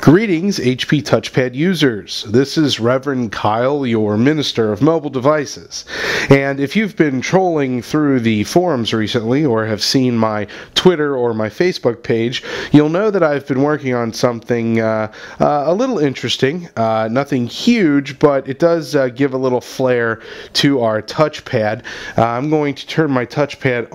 Greetings, HP Touchpad users. This is Reverend Kyle, your Minister of Mobile Devices. And if you've been trolling through the forums recently or have seen my Twitter or my Facebook page, you'll know that I've been working on something uh, uh, a little interesting. Uh, nothing huge, but it does uh, give a little flair to our touchpad. Uh, I'm going to turn my touchpad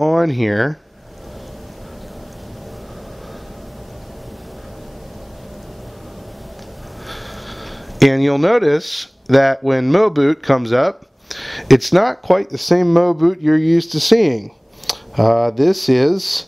on here. And you'll notice that when MoBoot comes up, it's not quite the same MoBoot you're used to seeing. Uh, this is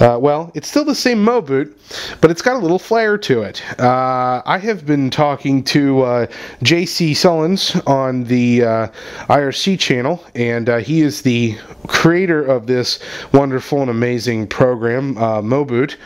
uh, well, it's still the same MoBoot, but it's got a little flair to it. Uh, I have been talking to uh, JC Sullins on the uh, IRC channel, and uh, he is the creator of this wonderful and amazing program, uh, MoBoot.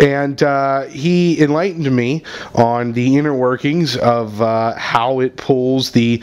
And he enlightened me on the inner workings of how it pulls the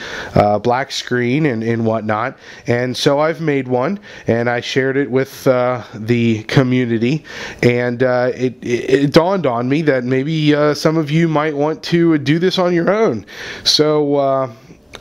black screen and, and whatnot. And so I've made one, and I shared it with the community and uh, it, it, it, dawned on me that maybe uh, some of you might want to do this on your own. So uh,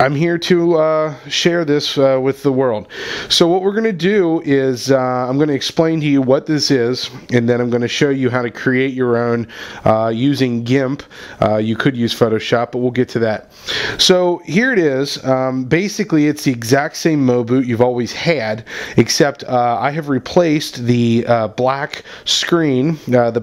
I'm here to uh, share this uh, with the world. So what we're going to do is uh, I'm going to explain to you what this is, and then I'm going to show you how to create your own uh, using GIMP. Uh, you could use Photoshop, but we'll get to that. So here it is. Um, basically, it's the exact same MoBoot you've always had, except uh, I have replaced the black screen, the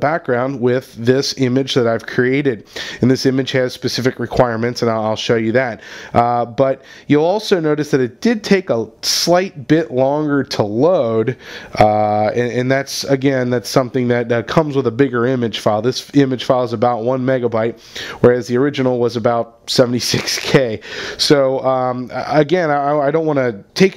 background, with this image that I've created. And this image has specific requirements, and I'll, I'll show you that. Uh, but you'll also notice that it did take a slight bit longer to load, uh, and, and, that's again that's something that uh, comes with a bigger image file. This image file is about one megabyte, whereas the original was about 76k. So um, again, I, I don't want to take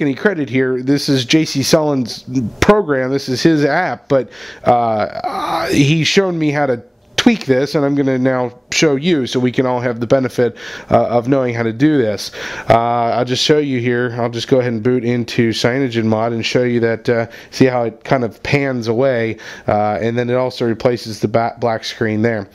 any credit here. This is JC Sullins' program. This is his app, but uh, he's shown me how to tweak this and I'm going to now show you so we can all have the benefit uh, of knowing how to do this. Uh, I'll just show you here. I'll just go ahead and boot into CyanogenMod and show you that, uh, see how it kind of pans away uh, and then it also replaces the black screen there.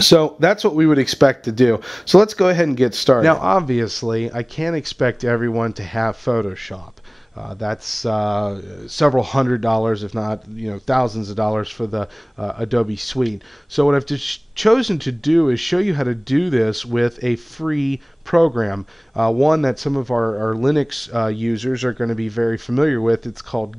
So that's what we would expect to do. So let's go ahead and get started. Now, obviously, I can't expect everyone to have Photoshop. Uh, that's uh, several hundred dollars, if not you know thousands of dollars for the uh, Adobe Suite. So what I've just chosen to do is show you how to do this with a free program, uh, one that some of our, our Linux uh, users are going to be very familiar with. It's called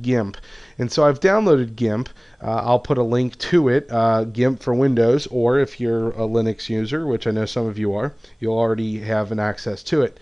GIMP. And so I've downloaded GIMP. Uh, I'll put a link to it, GIMP for Windows, or if you're a Linux user, which I know some of you are, you'll already have an access to it.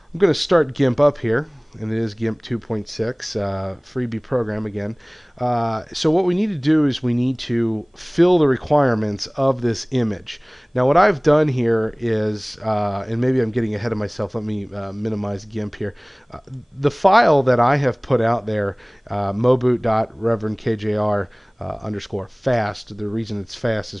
I'm going to start GIMP up here and it is GIMP 2.6 uh, freebie program again. Uh, so what we need to do is we need to fill the requirements of this image. Now what I've done here is, uh, and maybe I'm getting ahead of myself, let me uh, minimize GIMP here. Uh, the file that I have put out there, uh, moboot.reverendkjr underscore fast, the reason it's fast is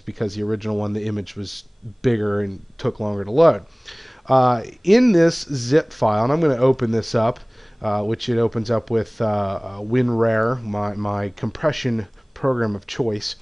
because the original one, the image was bigger and took longer to load. Uh, in this zip file, and I'm going to open this up, uh, which it opens up with uh, uh, WinRAR, my, my compression program of choice.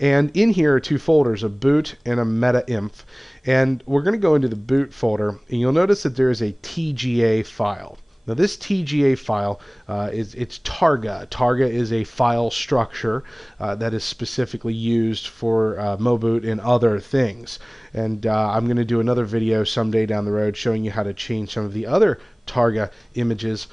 And in here are two folders, a boot and a meta-inf. And we're going to go into the boot folder, and you'll notice that there is a TGA file. Now this TGA file uh, is it's Targa. Targa is a file structure uh, that is specifically used for uh, MoBoot and other things. And uh, I'm going to do another video someday down the road showing you how to change some of the other Targa images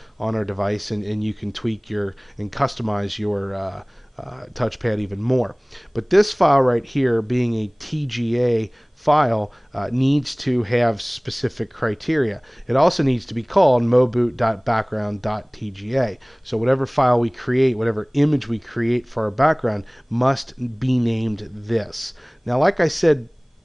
on our device, and, and you can tweak your and customize your uh, uh, touchpad even more. But this file right here, being a TGA file uh, needs to have specific criteria. It also needs to be called moboot.background.tga. So whatever file we create, whatever image we create for our background must be named this. Now like I said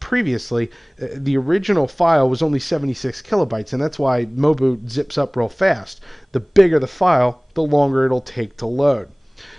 previously, uh, the original file was only 76 kilobytes, and that's why MoBoot zips up real fast. The bigger the file, the longer it'll take to load.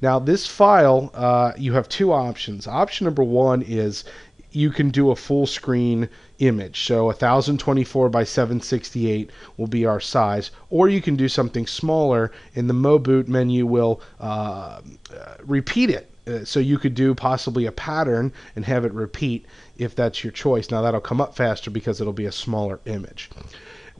Now, this file, uh, you have two options. Option number one is you can do a full screen image. So 1024 by 768 will be our size. Or you can do something smaller, and the MoBoot menu will uh, uh, repeat it. Uh, so you could do possibly a pattern and have it repeat if that's your choice. Now that'll come up faster because it'll be a smaller image.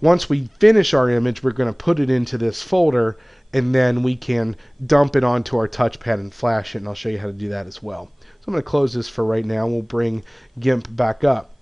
Once we finish our image, we're going to put it into this folder and then we can dump it onto our touchpad and flash it and I'll show you how to do that as well. So I'm going to close this for right now. We'll bring GIMP back up.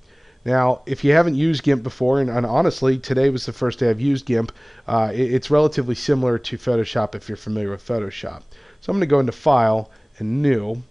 Now, if you haven't used GIMP before, and, and honestly, today was the first day I've used GIMP, uh, it, it's relatively similar to Photoshop if you're familiar with Photoshop. So I'm going to go into File and New,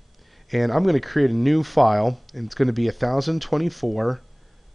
and I'm going to create a new file, and it's going to be 1024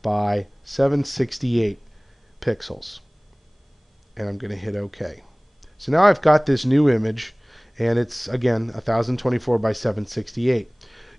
by 768 pixels. And I'm going to hit OK. So now I've got this new image, and it's, again, 1024 by 768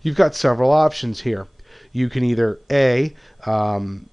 you've got several options here. You can either A, um,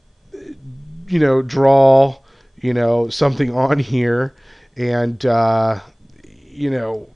you know, draw, you know, something on here, and uh, you know,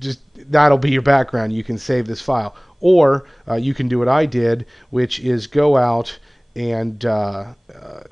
just that'll be your background. You can save this file, or uh, you can do what I did, which is go out and uh, uh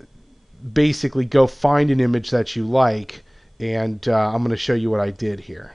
basically go find an image that you like, and uh, I'm going to show you what I did here.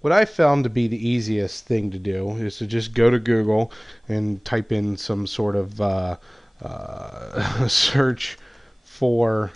What I found to be the easiest thing to do is to just go to Google and type in some sort of uh, uh, search for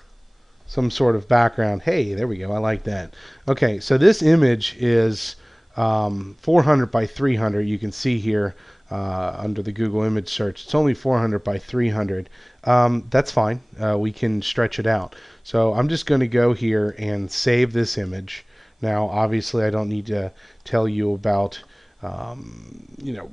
some sort of background. Hey, there we go. I like that. Okay, so this image is um, 400 by 300. You can see here uh, under the Google image search. It's only 400 by 300. Um, that's fine. Uh, we can stretch it out. So I'm just going to go here and save this image. Now, obviously, I don't need to tell you about, um, you know,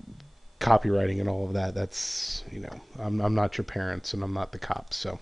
copywriting and all of that. That's, you know, I'm, I'm not your parents and I'm not the cops. So,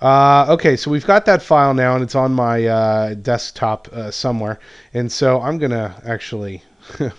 uh, okay, so we've got that file now and it's on my uh, desktop uh, somewhere. And so I'm going to actually, I'm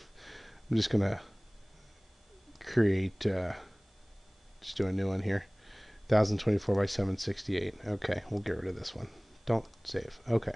just going to create, uh, just do a new one here. 1024 by 768. Okay, we'll get rid of this one. Don't save. Okay.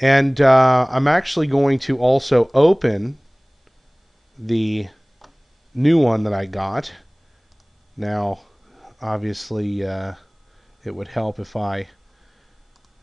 And uh, I'm actually going to also open the new one that I got. Now, obviously, uh, it would help if I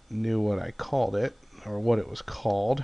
knew what I called it or what it was called.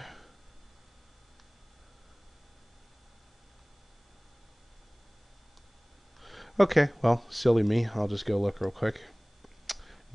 Okay, well, silly me. I'll just go look real quick.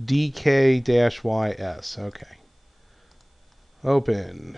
DK-YS. Okay. Open.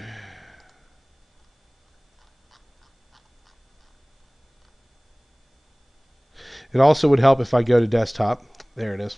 It also would help if I go to desktop. There it is.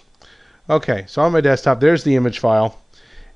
Okay, so on my desktop, there's the image file.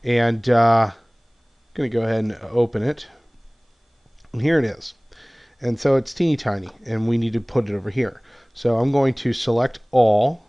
And uh, I'm going to go ahead and open it. And here it is. And so it's teeny tiny, and we need to put it over here. So I'm going to select all,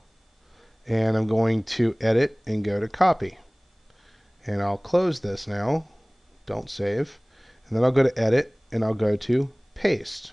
and I'm going to edit and go to copy. And I'll close this now don't save. And then I'll go to edit and I'll go to paste.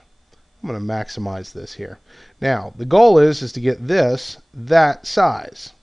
I'm going to maximize this here. Now, the goal is, is to get this that size.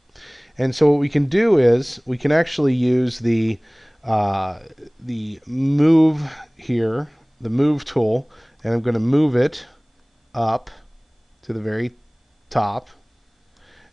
And so what we can do is we can actually use the uh, the move here, the move tool, and I'm going to move it up to the very top.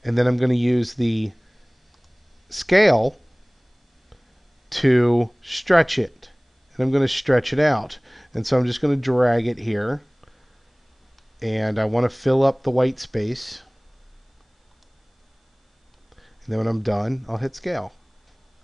And then I'm going to use the scale to stretch it. And I'm going to stretch it out. And so I'm just going to drag it here. And I want to fill up the white space. And then when I'm done, I'll hit scale.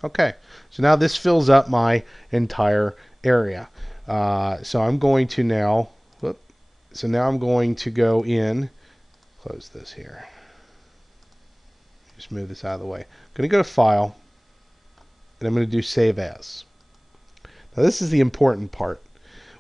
Okay, so now this fills up my entire area. Uh, so I'm going to now, whoop, so now I'm going to go in, close this here. Just move this out of the way. I'm going to go to File, and I'm going to do Save As. Now this is the important part.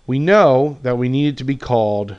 We know that we need it to be called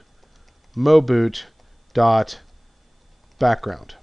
moboot.background.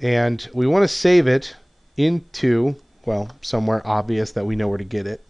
And we want to save it into, well, somewhere obvious that we know where to get it.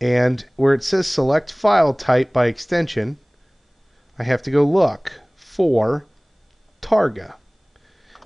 And where it says select file type by extension, I have to go look for Targa.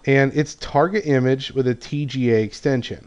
And it's Targa image with a TGA extension.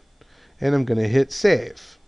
And I'm going to hit save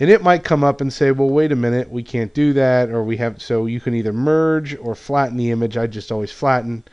and it might come up and say, well, wait a minute, we can't do that, or we have, so you can either merge or flatten the image. I just always flatten,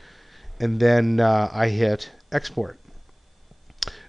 and then uh, I hit export.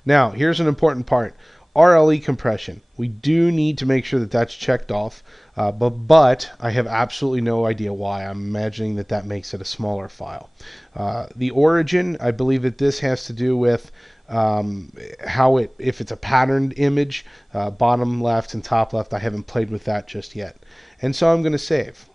Now, here's an important part. RLE compression. We do need to make sure that that's checked off, uh, but, but I have absolutely no idea why. I'm imagining that that makes it a smaller file. Uh, the origin, I believe that this has to do with um, how it, if it's a patterned image, uh, bottom left and top left, I haven't played with that just yet. And so I'm going to save.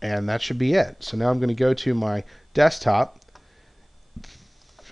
And that should be it. So now I'm going to go to my desktop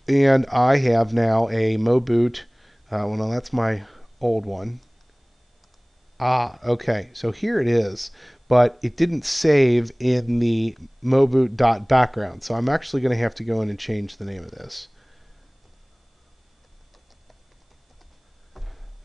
and I have now a MoBoot. Uh, well, no, that's my old one. Ah, okay. So here it is, but it didn't save in the moboot.background. So I'm actually going to have to go in and change the name of this.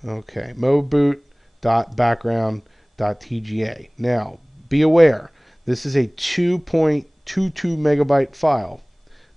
Okay, moboot.background.tga. Now, be aware, this is a 2.22 megabyte file.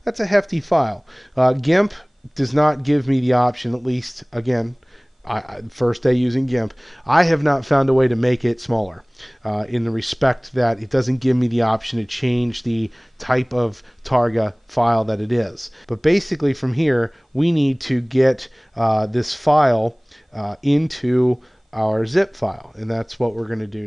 That's a hefty file. Uh, GIMP does not give me the option, at least, again, I, first day using GIMP, I have not found a way to make it smaller uh, in the respect that it doesn't give me the option to change the type of Targa file that it is. But basically from here, we need to get uh, this file uh, into our zip file, and that's what we're going to do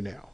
now.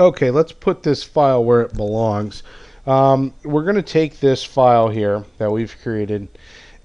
Okay, let's put this file where it belongs. Um, we're going to take this file here that we've created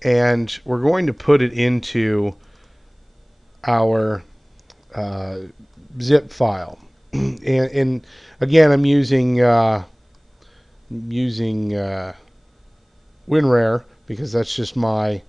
and we're going to put it into our uh, zip file. and, and, again, I'm using uh, using uh, WinRAR because that's just my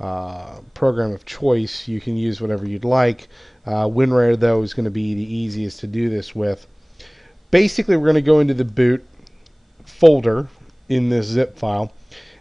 uh, program of choice. You can use whatever you'd like. Uh, WinRAR, though, is going to be the easiest to do this with. Basically, we're going to go into the boot folder in this zip file.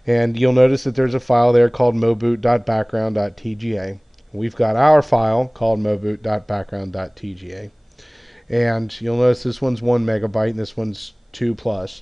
And you'll notice that there's a file there called moboot.background.tga. We've got our file called moboot.background.tga. And you'll notice this one's one megabyte and this one's two plus.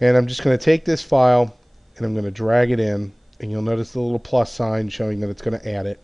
And I'm just going to take this file and I'm going to drag it in. And you'll notice the little plus sign showing that it's going to add it.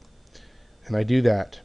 And I do that.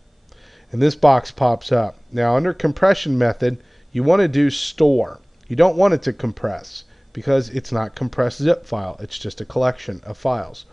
And this box pops up. Now under compression method, you want to do store. You don't want it to compress because it's not compressed zip file. It's just a collection of files.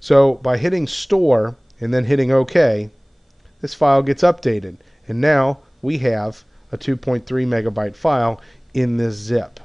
So by hitting store and then hitting OK, this file gets updated. And now we have a 2.3 megabyte file in this zip.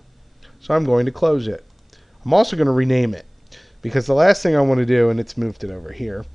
So I'm going to close it. I'm also going to rename it because the last thing I want to do, and it's moved it over here,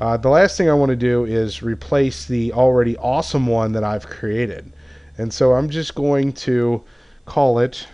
uh, the last thing I want to do is replace the already awesome one that I've created. And so I'm just going to call it,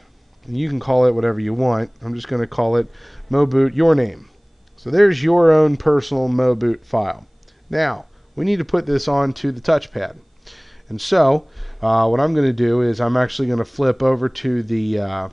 you can call it whatever you want. I'm just going to call it moboot your name. So there's your own personal moboot file. Now, we need to put this onto the touchpad. And so, uh, what I'm going to do is I'm actually going to flip over to the uh,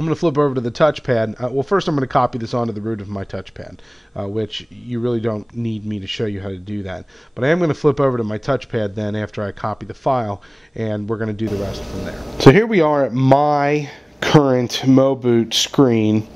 I'm going to flip over to the touchpad. Uh, well, first I'm going to copy this onto the root of my touchpad, uh, which you really don't need me to show you how to do that. But I am going to flip over to my touchpad then after I copy the file, and we're going to do the rest from there. So here we are at my current MoBoot screen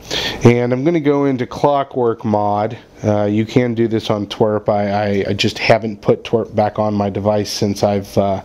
and I'm going to go into clockwork mod uh, you can do this on TWRP I, I, I, just haven't put TWRP back on my device since I've uh,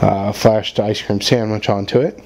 uh, flashed ice cream sandwich onto it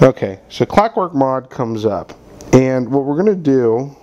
Okay, so Clockwork Mod comes up, and what we're going to do,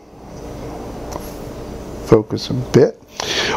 focus a bit.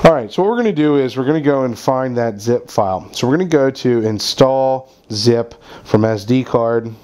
All right, so what we're going to do is we're going to go and find that zip file. So we're going to go to install zip from SD card,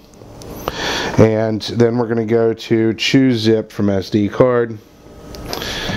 and then we're going to go to choose zip from SD card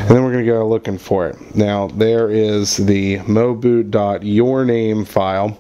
and then we're going to go looking for it. Now there is the moboot.yourname file.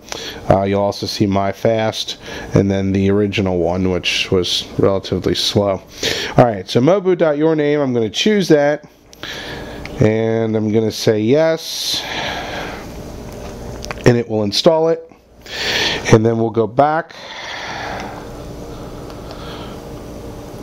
Uh, you'll also see my fast and then the original one which was relatively slow. Alright, so moboot.yourname, I'm going to choose that and I'm going to say yes and it will install it and then we'll go back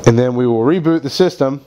and then we will reboot the system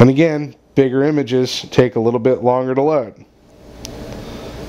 And again, bigger images take a little bit longer to load.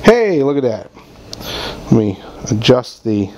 Hey, look at that. Let me adjust the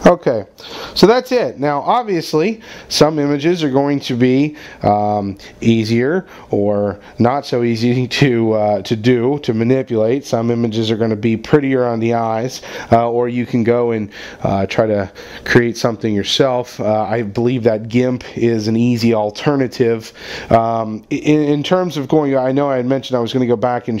Okay, so that's it. Now, obviously, some images are going to be um, easier or not so easy to uh, to do to manipulate. Some images are going to be prettier on the eyes, uh, or you can go and uh, try to create something yourself. Uh, I believe that GIMP is an easy alternative. Um, in, in, terms of going, I know I had mentioned I was going to go back and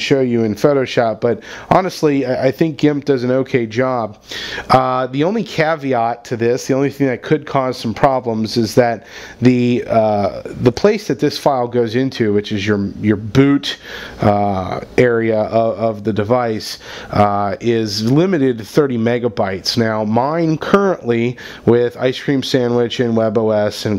show you in Photoshop, but honestly, I, I think GIMP does an okay job. Uh, the only caveat caveat to this, the only thing that could cause some problems is that the uh, the place that this file goes into, which is your your boot uh, area of, of, the device, uh, is limited to 30 megabytes. Now, mine currently with Ice Cream Sandwich and WebOS and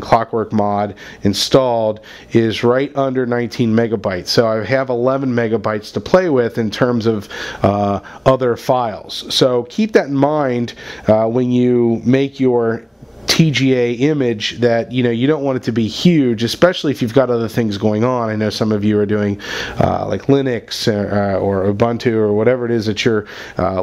Clockwork Mod installed is right under 19 megabytes. So I have 11 megabytes to play with in terms of uh, other files. So keep that in mind uh, when you make your TGA image that you know you don't want it to be huge, especially if you've got other things going on. I know some of you are doing uh, like Linux or, uh, or, Ubuntu or whatever it is that you're uh,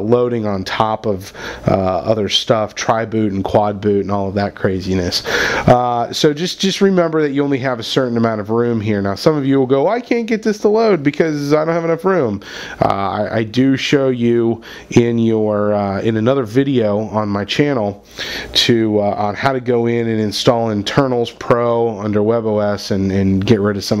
loading on top of uh, other stuff, tri-boot and quad boot and all of that craziness. Uh, so just just remember that you only have a certain amount of room here. Now some of you will go, I can't get this to load because I don't have enough room. Uh, I, I, do show you in your in another video on my channel to on how to go in and install Internalz Pro under WebOS and, and get rid of some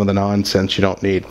of the nonsense you don't need.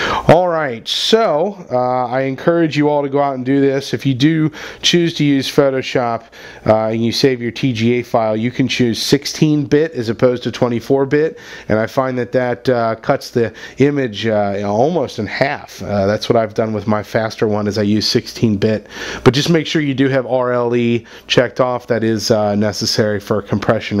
All right, so uh, I encourage you all to go out and do this. If you do choose to use Photoshop uh, and you save your TGA file, you can choose 16-bit as opposed to 24-bit, and I find that that uh, cuts the image uh, almost in half. Uh, that's what I've done with my faster one is I use 16-bit, but just make sure you do have RLE checked off. That is uh, necessary for compression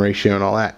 ratio and all that.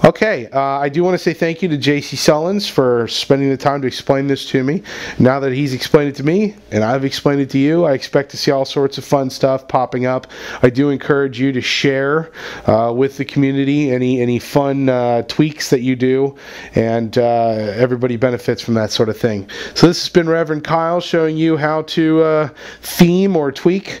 Okay, uh, I do want to say thank you to JC Sullins for spending the time to explain this to me. Now that he's explained it to me and I've explained it to you, I expect to see all sorts of fun stuff popping up. I do encourage you to share uh, with the community any any fun uh, tweaks that you do, and uh, everybody benefits from that sort of thing. So this has been Reverend Kyle showing you how to uh, theme or tweak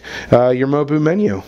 uh, your MoBoot menu.